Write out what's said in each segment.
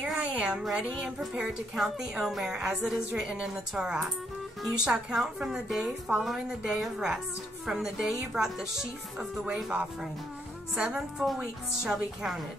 am ready and prepared to count the Omer as it is written in the Torah. You shall count from the day following the day of rest, from the day you brought the sheaf of the wave offering. Seven full weeks shall be counted.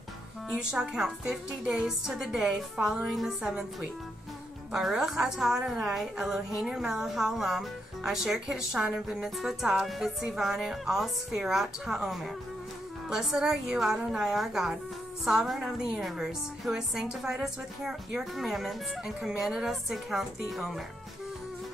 You shall count fifty days to the day following the seventh week. Baruch atah Adonai Eloheinu melech haolam asher kiddushanu b'mitzvotav v'tzivanu al sfirat haomer. Blessed are you, Adonai our God, sovereign of the universe, who has sanctified us with your commandments and commanded us to count the Omer.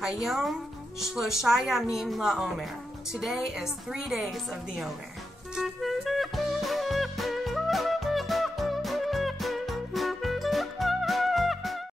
Hayom shlosha yamim la Omer. Today is three days of the Omer.